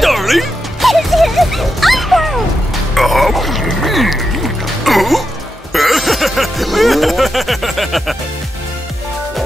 Darling!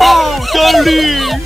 Oh, darling!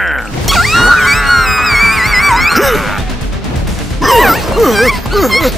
No! Oh,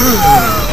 oh,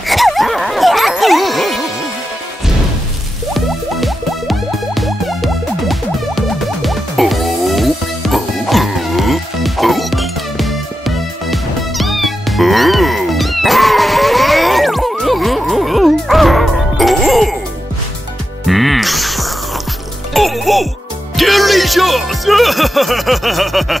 delicious!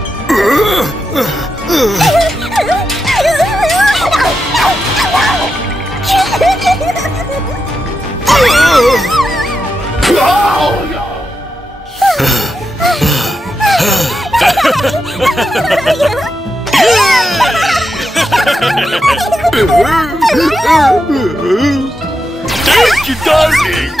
Thank you, darling!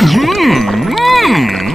Mm, mm.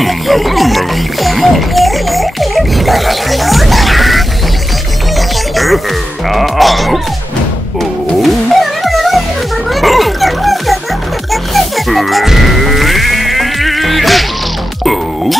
Oh,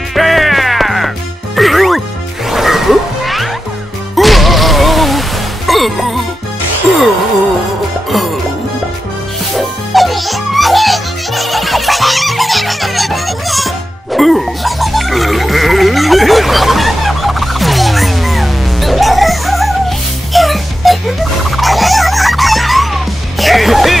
Yeah!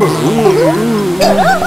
Uh, uh, uh.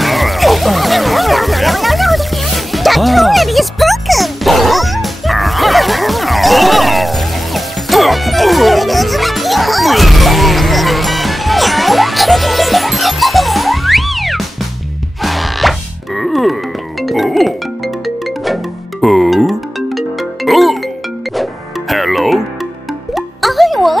Ooh,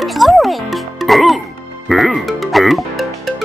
ooh,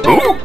ooh,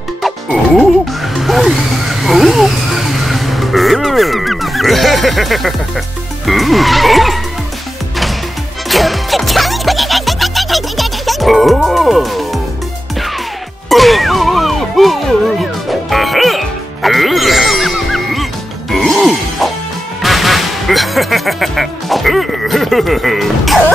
ooh,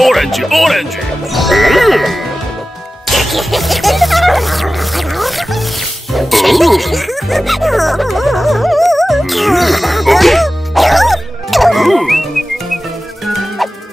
Orange, orange.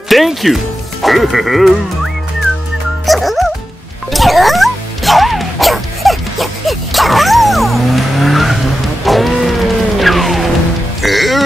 Thank you.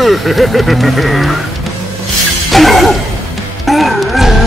Oh,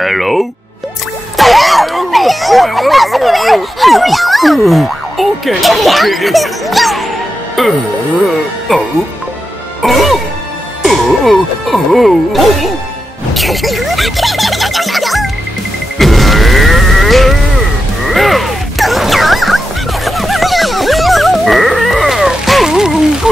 hello? Okay, okay. Uh, oh, oh, oh, oh, It's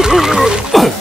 mine!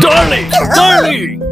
Darling! Darling!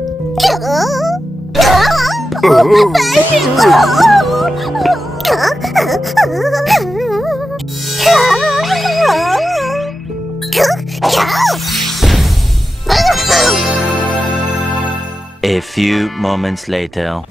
A few moments later.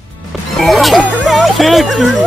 Thank you!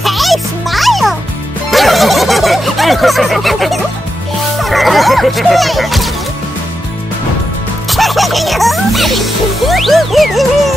hey, smile!